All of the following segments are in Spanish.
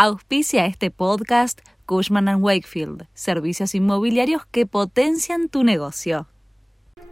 Auspicia este podcast Cushman ⁇ Wakefield, servicios inmobiliarios que potencian tu negocio.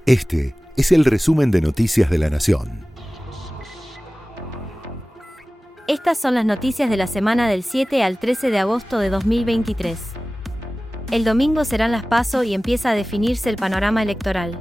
Este es el resumen de Noticias de la Nación. Estas son las noticias de la semana del 7 al 13 de agosto de 2023. El domingo serán las PASO y empieza a definirse el panorama electoral.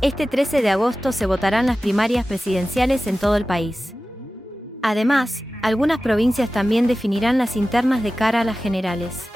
Este 13 de agosto se votarán las primarias presidenciales en todo el país. Además, algunas provincias también definirán las internas de cara a las generales.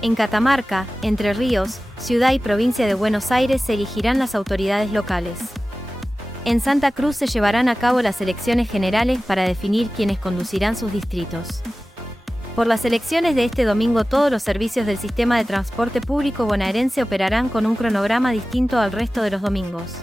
En Catamarca, Entre Ríos, ciudad y provincia de Buenos Aires se elegirán las autoridades locales. En Santa Cruz se llevarán a cabo las elecciones generales para definir quienes conducirán sus distritos. Por las elecciones de este domingo todos los servicios del sistema de transporte público bonaerense operarán con un cronograma distinto al resto de los domingos.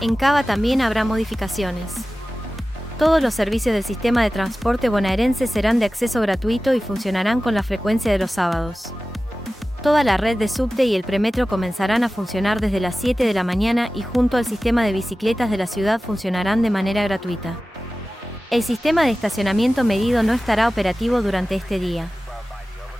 En Cava también habrá modificaciones. Todos los servicios del sistema de transporte bonaerense serán de acceso gratuito y funcionarán con la frecuencia de los sábados. Toda la red de subte y el premetro comenzarán a funcionar desde las 7 de la mañana y junto al sistema de bicicletas de la ciudad funcionarán de manera gratuita. El sistema de estacionamiento medido no estará operativo durante este día.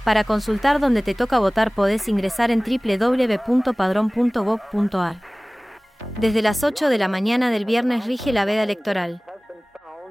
Para consultar dónde te toca votar podés ingresar en www.padrón.gov.ar. Desde las 8 de la mañana del viernes rige la veda electoral.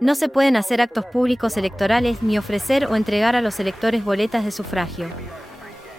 No se pueden hacer actos públicos electorales ni ofrecer o entregar a los electores boletas de sufragio.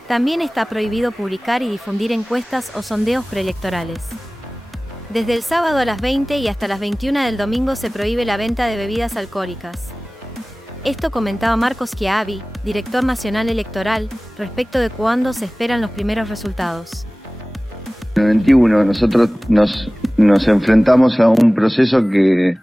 También está prohibido publicar y difundir encuestas o sondeos preelectorales. Desde el sábado a las 20 y hasta las 21 del domingo se prohíbe la venta de bebidas alcohólicas. Esto comentaba Marcos Chiavi, director nacional electoral, respecto de cuándo se esperan los primeros resultados. En el 21 nosotros nos, nos enfrentamos a un proceso que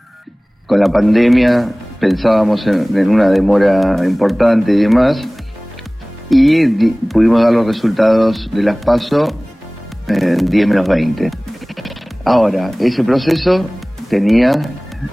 con la pandemia pensábamos en, una demora importante y demás, y pudimos dar los resultados de las PASO en 10 menos 20. Ahora, ese proceso tenía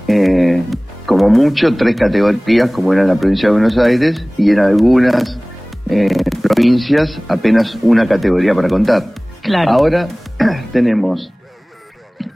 eh, como mucho tres categorías, como era la provincia de Buenos Aires, y en algunas eh, provincias apenas una categoría para contar. Claro. Ahora tenemos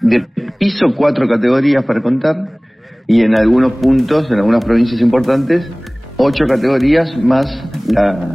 de piso cuatro categorías para contar y en algunos puntos, en algunas provincias importantes, ocho categorías más la,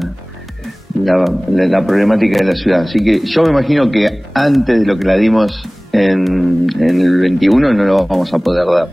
la, problemática de la ciudad. Así que yo me imagino que antes de lo que la dimos en, en el 21 no lo vamos a poder dar.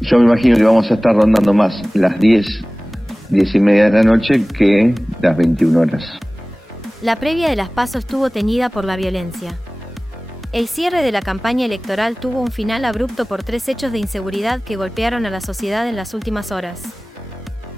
Yo me imagino que vamos a estar rondando más las 10, 10 y media de la noche que las 21 horas. La previa de las pasos estuvo teñida por la violencia. El cierre de la campaña electoral tuvo un final abrupto por tres hechos de inseguridad que golpearon a la sociedad en las últimas horas.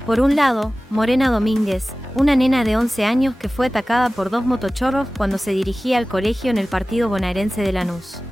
Por un lado, Morena Domínguez, una nena de 11 años que fue atacada por dos motochorros cuando se dirigía al colegio en el partido bonaerense de Lanús.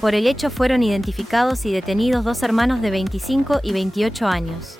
Por el hecho fueron identificados y detenidos dos hermanos de 25 y 28 años.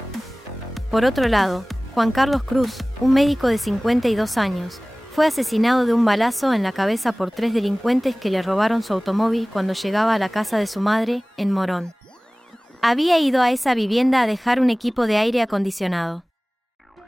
Por otro lado, Juan Carlos Cruz, un médico de 52 años, fue asesinado de un balazo en la cabeza por tres delincuentes que le robaron su automóvil cuando llegaba a la casa de su madre, en Morón. Había ido a esa vivienda a dejar un equipo de aire acondicionado.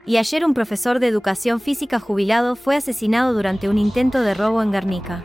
Y ayer un profesor de educación física jubilado fue asesinado durante un intento de robo en Guernica.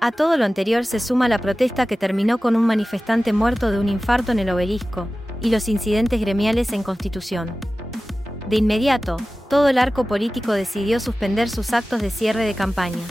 A todo lo anterior se suma la protesta que terminó con un manifestante muerto de un infarto en el obelisco, y los incidentes gremiales en Constitución. De inmediato, todo el arco político decidió suspender sus actos de cierre de campaña.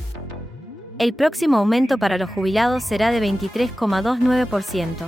El próximo aumento para los jubilados será de 23,29%.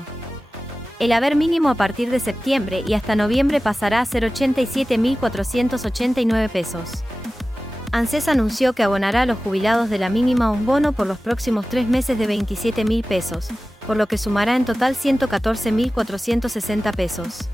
El haber mínimo a partir de septiembre y hasta noviembre pasará a ser 87.489 pesos. ANSES anunció que abonará a los jubilados de la mínima un bono por los próximos tres meses de 27.000 pesos, por lo que sumará en total 114.460 pesos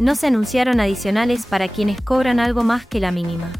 no se anunciaron adicionales para quienes cobran algo más que la mínima.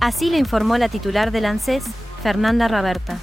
Así lo informó la titular del ANSES, Fernanda Raberta.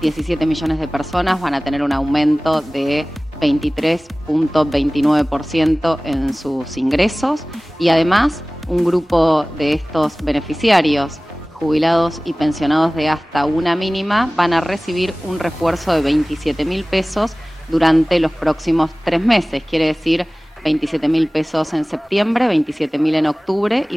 17 millones de personas van a tener un aumento de 23.29% en sus ingresos y además un grupo de estos beneficiarios jubilados y pensionados de hasta una mínima van a recibir un refuerzo de 27 mil pesos durante los próximos tres meses, quiere decir 27 mil pesos en septiembre, 27 mil en octubre y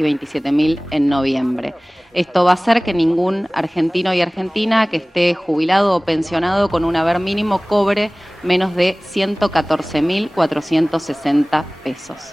27 mil en noviembre. Esto va a hacer que ningún argentino y argentina que esté jubilado o pensionado con un haber mínimo cobre menos de 114 mil 460 pesos.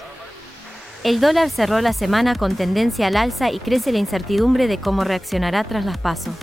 El dólar cerró la semana con tendencia al alza y crece la incertidumbre de cómo reaccionará tras las pasos.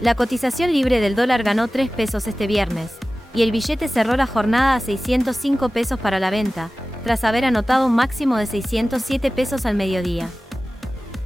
La cotización libre del dólar ganó 3 pesos este viernes, y el billete cerró la jornada a 605 pesos para la venta, tras haber anotado un máximo de 607 pesos al mediodía.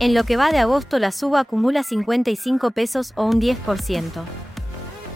En lo que va de agosto la suba acumula 55 pesos o un 10%.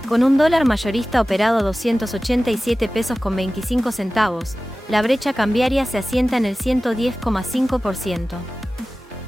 Con un dólar mayorista operado a 287 pesos con 25 centavos, la brecha cambiaria se asienta en el 110,5%.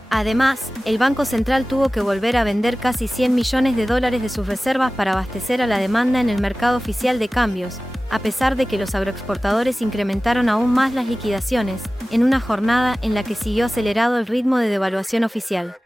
Además, el Banco Central tuvo que volver a vender casi 100 millones de dólares de sus reservas para abastecer a la demanda en el mercado oficial de cambios, a pesar de que los agroexportadores incrementaron aún más las liquidaciones, en una jornada en la que siguió acelerado el ritmo de devaluación oficial.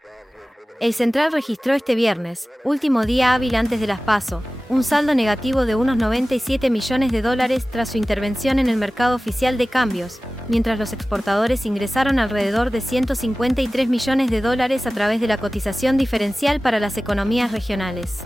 El Central registró este viernes, último día hábil antes de las PASO, un saldo negativo de unos 97 millones de dólares tras su intervención en el mercado oficial de cambios, mientras los exportadores ingresaron alrededor de 153 millones de dólares a través de la cotización diferencial para las economías regionales.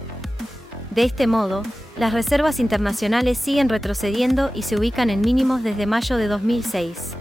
De este modo, las reservas internacionales siguen retrocediendo y se ubican en mínimos desde mayo de 2006.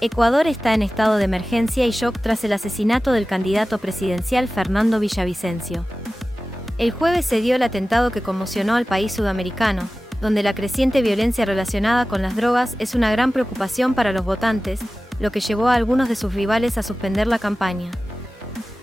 Ecuador está en estado de emergencia y shock tras el asesinato del candidato presidencial Fernando Villavicencio. El jueves se dio el atentado que conmocionó al país sudamericano, donde la creciente violencia relacionada con las drogas es una gran preocupación para los votantes, lo que llevó a algunos de sus rivales a suspender la campaña.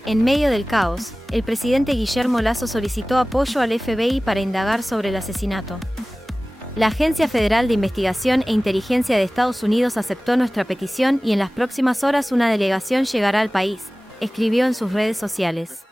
En medio del caos, el presidente Guillermo Lazo solicitó apoyo al FBI para indagar sobre el asesinato. La Agencia Federal de Investigación e Inteligencia de Estados Unidos aceptó nuestra petición y en las próximas horas una delegación llegará al país, escribió en sus redes sociales.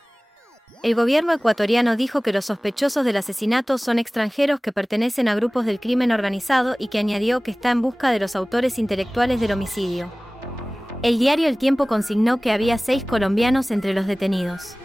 El gobierno ecuatoriano dijo que los sospechosos del asesinato son extranjeros que pertenecen a grupos del crimen organizado y que añadió que está en busca de los autores intelectuales del homicidio. El diario El Tiempo consignó que había seis colombianos entre los detenidos.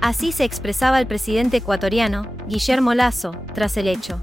Así se expresaba el presidente ecuatoriano, Guillermo Lazo, tras el hecho.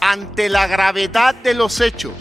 Ante la gravedad de los hechos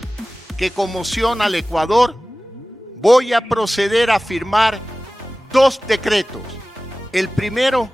que conmociona al Ecuador, voy a proceder a firmar dos decretos el primero,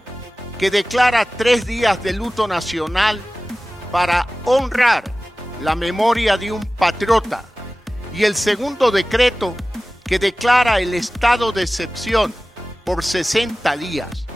que declara tres días de luto nacional para honrar la memoria de un patriota. Y el segundo decreto, que declara el estado de excepción por 60 días.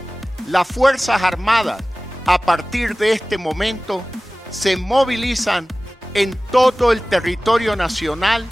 Las Fuerzas Armadas, a partir de este momento, se movilizan en todo el territorio nacional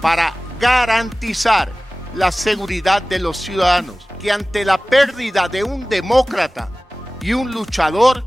para garantizar la seguridad de los ciudadanos, que ante la pérdida de un demócrata y un luchador,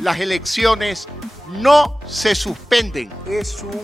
las elecciones no se suspenden. Es un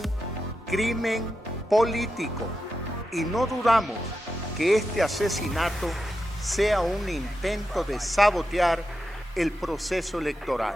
crimen político y no dudamos que este asesinato sea un intento de sabotear el proceso electoral.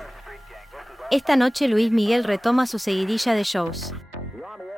Esta noche Luis Miguel retoma su seguidilla de shows.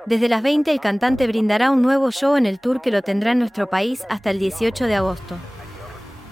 Desde las 20 el cantante brindará un nuevo show en el tour que lo tendrá en nuestro país hasta el 18 de agosto.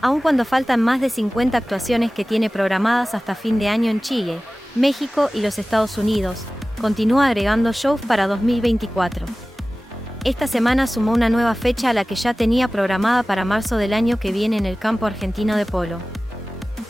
Aun cuando faltan más de 50 actuaciones que tiene programadas hasta fin de año en Chile, México y los Estados Unidos, continúa agregando shows para 2024. Esta semana sumó una nueva fecha a la que ya tenía programada para marzo del año que viene en el campo argentino de polo.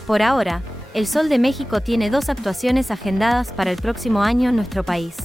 Por ahora, el Sol de México tiene dos actuaciones agendadas para el próximo año en nuestro país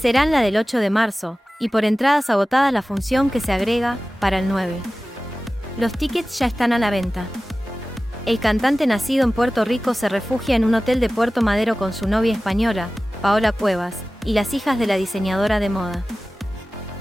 serán la del 8 de marzo, y por entradas agotadas la función que se agrega, para el 9. Los tickets ya están a la venta. El cantante nacido en Puerto Rico se refugia en un hotel de Puerto Madero con su novia española, Paola Cuevas, y las hijas de la diseñadora de moda.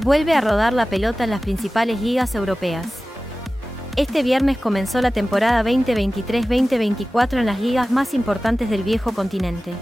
Vuelve a rodar la pelota en las principales ligas europeas. Este viernes comenzó la temporada 2023-2024 en las ligas más importantes del viejo continente.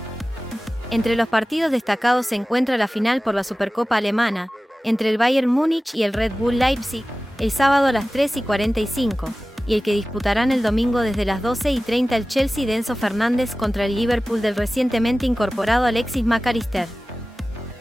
Entre los partidos destacados se encuentra la final por la Supercopa Alemana, entre el Bayern Múnich y el Red Bull Leipzig, el sábado a las 3 y 45, y el que disputarán el domingo desde las 12 y 30 el Chelsea de Enzo Fernández contra el Liverpool del recientemente incorporado Alexis McAllister.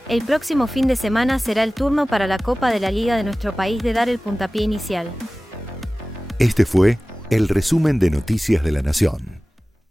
El próximo fin de semana será el turno para la Copa de la Liga de nuestro país de dar el puntapié inicial. Este fue el resumen de Noticias de la Nación.